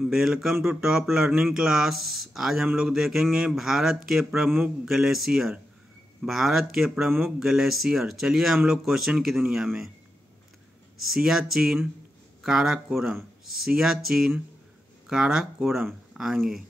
Welcome to top learning class. आज हम लोग देखेंगे भारत के प्रमुख ग्लेशियर। भारत के प्रमुख ग्लेशियर। चलिए हम लोग क्वेश्चन की दुनिया में। सियाचिन, काराकोरम। सियाचिन, काराकोरम। आगे।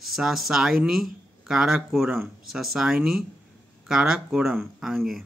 सासाइनी, काराकोरम। सासाइनी, काराकोरम। आगे।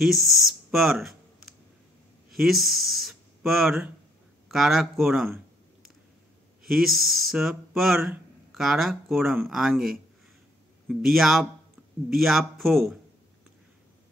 हिस्पर। हिस्पर काराकोरम। हिस्पर काराकोरम आगे। बिया, बियाफो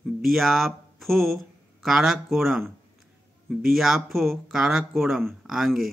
बियाफो काराकोरम बियाफो काराकोरम आगे।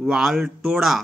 वाल्टोड़ा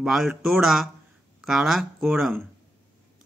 वाल्टोड़ा काराकोरम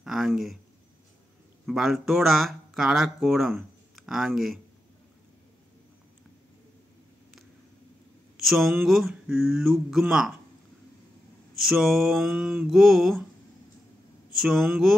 आगे। बाल्टोड़ा काराकोरम आगे। चोंगो लुग्मा चोंगो चोंगो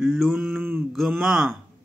लुंगमा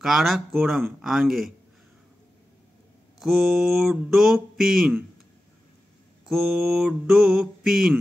काराकोरम, आगे। कोडोपिन कोडोपिन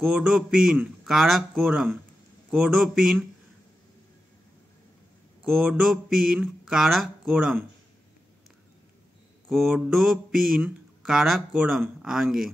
कोडोपिन, काराकोरम, कोडोपिन कोडोपिन, काराकोरम, कोडोपिन काराकोरम, आगे।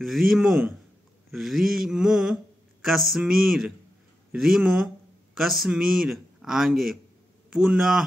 रीमो रीमो कश्मीर रीमो कश्मीर, आगे। पुनः,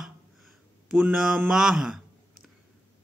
पुनमाह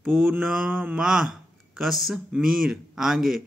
पुनमाह कश्मीर, आगे।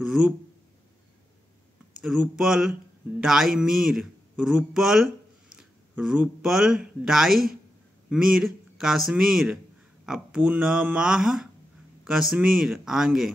रूप, रूपल डाइमीर रूपल रूपल डाइमीर कश्मीर। पुनमाह कश्मीर आगे।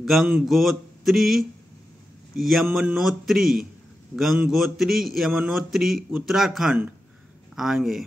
गंगोत्री यमुनोत्री गंगोत्री यमुनोत्री उत्तराखंड आगे।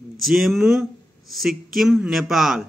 जम्मू सिक्किम नेपाल,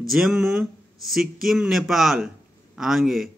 जम्मू सिक्किम नेपाल आगे।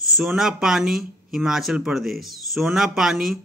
सोना पानी हिमाचल प्रदेश सोना पानी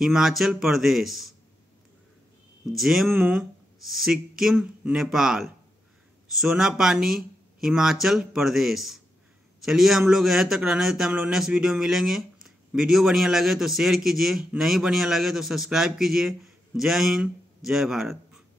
हिमाचल प्रदेश। जम्मू, सिक्किम, नेपाल, सोनापानी, हिमाचल प्रदेश। चलिए हम लोग यह तक रहने देते हैं हम लोग नेक्स्ट वीडियो में मिलेंगे। वीडियो बढ़िया लगे तो शेयर कीजिए, नहीं बढ़िया लगे तो सब्सक्राइब कीजिए। जय हिंद, जय भारत।